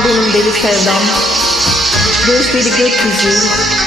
Benim deli sevdam. Gözleri gökyüzü,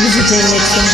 yüzü cennetim.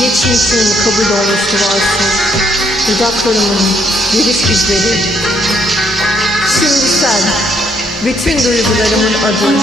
Geçmişin kabul olmuştu varsın Dudaklarımın gülüş izleri. Şimdi sen, bütün duygularımın adı.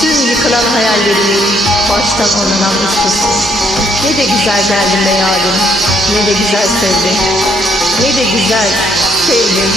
Tüm yıkılan hayallerimin baştan onanan ustası. Ne de güzel geldin be yarim Ne de güzel sevdin Ne de güzel sevdin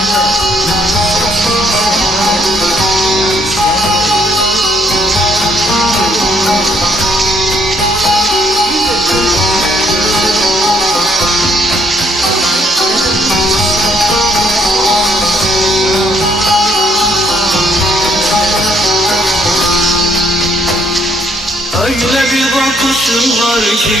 Öyle bir bakışın var ki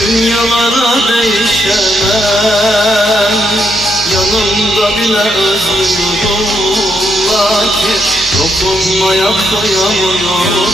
Dünyalara değişemem. Yanımda bile özlüyorum Lakin dokunmaya kıyamıyorum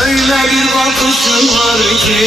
Öyle bir bakışın var ki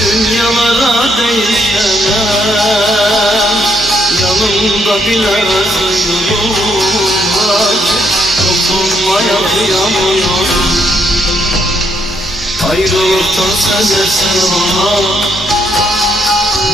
Dünyalara değişemem. Yanımda bile özlüyorum Lakin kıyamıyorum Ayrılıktan söz etsen ona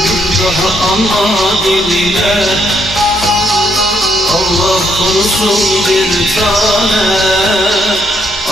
Bir daha anla diline Allah korusun bir tane.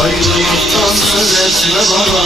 Ayrılıktan söz etme bana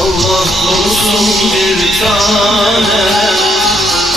Allah korusun bir tane.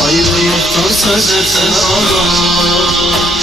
Ayrılıktan söz etme bana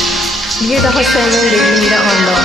Bir daha sevmem dediğimde anda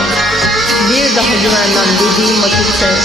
Bir daha güvenmem dediğim vakitte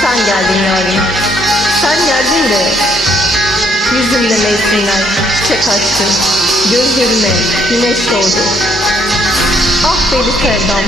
Sen geldin yarim Sen geldin de Yüzümde mevsimler çiçek açtı. Gözlerime güneş doğdu. Ah deli sevdam.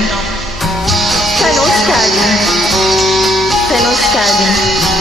Sen hoş geldin. Sen hoş geldin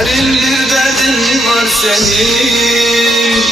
Yarın bir derdin var senin.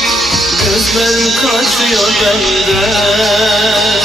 Gözlerin kaçıyor benden.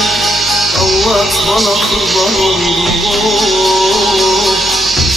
Allah bana kurban oldu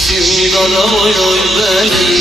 Şimdi aramıyor beni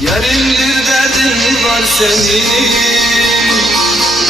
Yarın bir derdin var senin.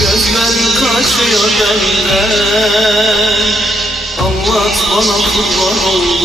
Gözlerin kaçıyor benden. Allah bana kurban oldu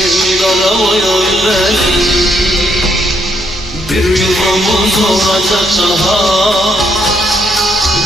Şimdi aramıyor beni Bir yuvamız olacak daha.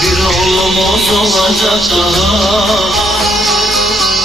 Bir oğlumuz olacak daha.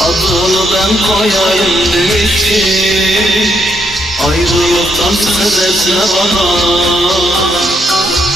Adını ben koyayım demişti Ayrılıktan etme bana.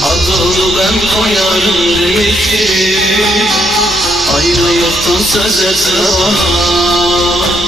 Adını ben koyarım demişti Ayrılıktan söz etme bana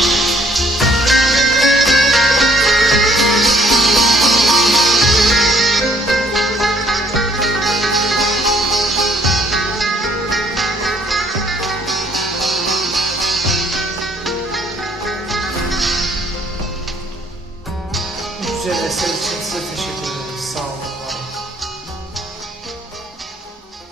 Güzel eser için size teşekkür ederim.